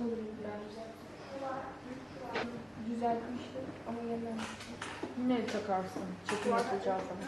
biraz. Düzeltmiştim ama yeniden. Yine takarsın. Çekim yapacağız ama.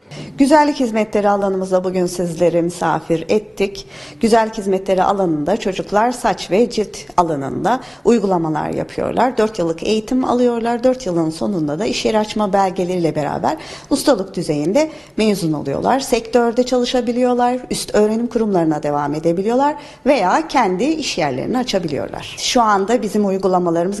Güzellik hizmetleri alanımıza bugün sizleri misafir ettik. Güzellik hizmetleri alanında çocuklar saç ve cilt alanında uygulamalar yapıyorlar. 4 yıllık eğitim alıyorlar. 4 yılın sonunda da iş yeri açma belgeleriyle beraber ustalık düzeyinde mezun oluyorlar. Sektörde çalışabiliyorlar, üst öğrenim kurumlarına devam edebiliyorlar veya kendi iş yerlerini açabiliyorlar. Şu anda bizim uygulamalarımız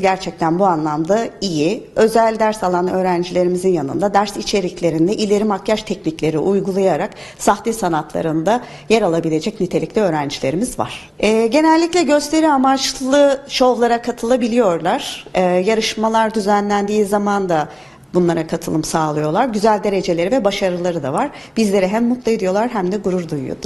gerçekten bu anlamda iyi. Özel ders alan öğrencilerimizin yanında ders içeriklerinde ileri makyaj teknikleri uygulayarak sahte sanatlarında yer alabilecek nitelikte öğrencilerimiz var. Ee, genellikle gösteri amaçlı şovlara katılabiliyorlar. Ee, yarışmalar düzenlendiği zaman da bunlara katılım sağlıyorlar. Güzel dereceleri ve başarıları da var. Bizleri hem mutlu ediyorlar hem de gurur duyuyor,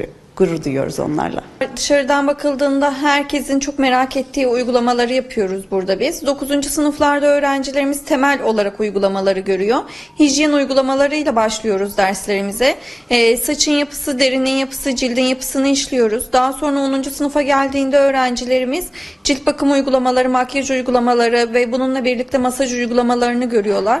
gurur duyuyoruz onlarla. Dışarıdan bakıldığında herkesin çok merak ettiği uygulamaları yapıyoruz burada biz. 9. sınıflarda öğrencilerimiz temel olarak uygulamaları görüyor. Hijyen uygulamalarıyla başlıyoruz derslerimize. Ee, saçın yapısı, derinin yapısı, cildin yapısını işliyoruz. Daha sonra 10. sınıfa geldiğinde öğrencilerimiz cilt bakım uygulamaları, makyaj uygulamaları ve bununla birlikte masaj uygulamalarını görüyorlar.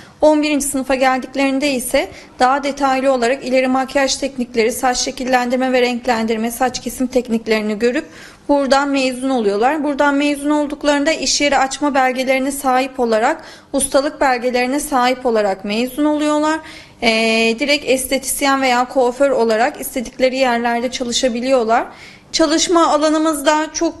11. sınıfa geldiklerinde ise daha detaylı olarak ileri makyaj teknikleri, saç şekillendirme ve renklendirme, saç kesim tekniklerini görüp buradan mezun oluyorlar. Buradan mezun olduklarında iş yeri açma belgelerine sahip olarak, ustalık belgelerine sahip olarak mezun oluyorlar. Ee, direkt estetisyen veya kuaför olarak istedikleri yerlerde çalışabiliyorlar. Çalışma alanımızda çok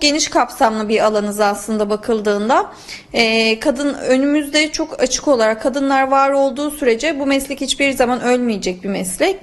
geniş kapsamlı bir alanız aslında bakıldığında. Ee, kadın önümüzde çok açık olarak kadınlar var olduğu sürece bu meslek hiçbir zaman ölmeyecek bir meslek.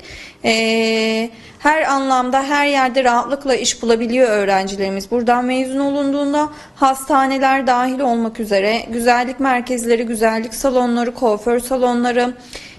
Ee, her anlamda her yerde rahatlıkla iş bulabiliyor öğrencilerimiz. Buradan mezun olunduğunda hastaneler dahil olmak üzere güzellik merkezleri, güzellik salonları, kuaför salonları,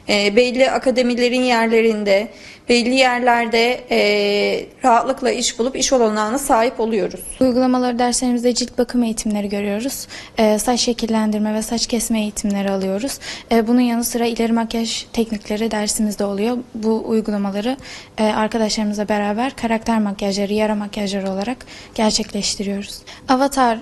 e, belli akademilerin yerlerinde, belli yerlerde e, rahatlıkla iş bulup iş olanağına sahip oluyoruz. Uygulamaları derslerimizde cilt bakım eğitimleri görüyoruz. Ee, saç şekillendirme ve saç kesme eğitimleri alıyoruz. Ee, bunun yanı sıra ileri makyaj teknikleri dersimizde oluyor. Bu uygulamaları e, arkadaşlarımızla beraber karakter makyajları, yara makyajları olarak gerçekleştiriyoruz. Avatar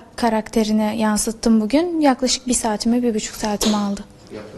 karakterini yansıttım bugün. Yaklaşık bir saatimi, bir buçuk saatimi aldı.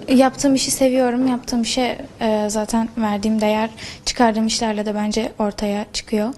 Yaptığım işi seviyorum. Yaptığım işe e, zaten verdiğim değer çıkardığım işlerle de bence ortaya çıkıyor.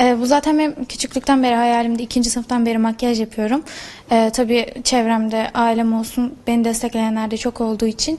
E, bu zaten benim küçüklükten beri hayalimdi. İkinci sınıftan beri makyaj yapıyorum. E, tabii çevremde ailem olsun beni destekleyenler de çok olduğu için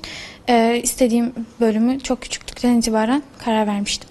e, istediğim bölümü çok küçüklükten itibaren karar vermiştim.